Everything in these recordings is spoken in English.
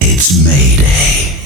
It's Mayday.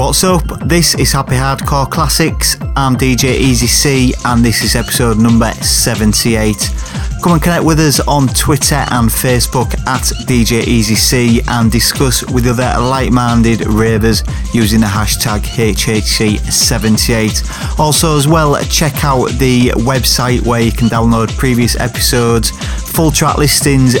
Up? This is Happy Hardcore Classics. I'm DJ Easy C, and this is episode number 78. Come and connect with us on Twitter and Facebook at DJ Easy C and discuss with other like minded ravers using the hashtag HHC78. Also, as well, check out the website where you can download previous episodes, full track listings.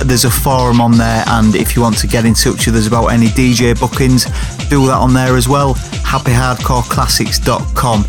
There's a forum on there, and if you want to get in touch with us about any DJ bookings, do that on there as well. HappyHardcoreClassics.com.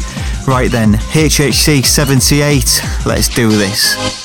Right then, HHC78, let's do this.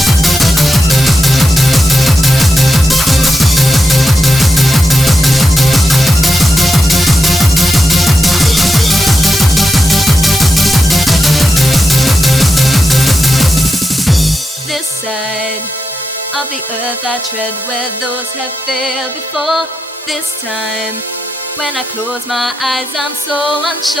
I close my eyes, I'm so unsure.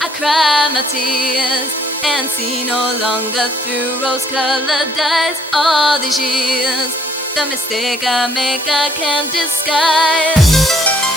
I cry my tears and see no longer through rose colored eyes. All these years, the mistake I make, I can't disguise.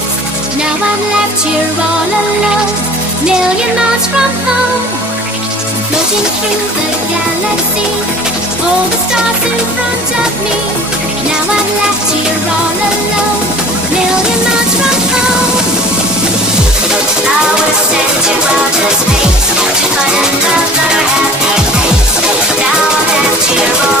Now I'm empty,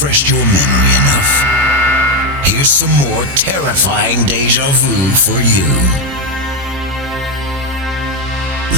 refreshed your memory enough, here's some more terrifying deja vu for you.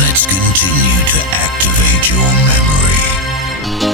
Let's continue to activate your memory.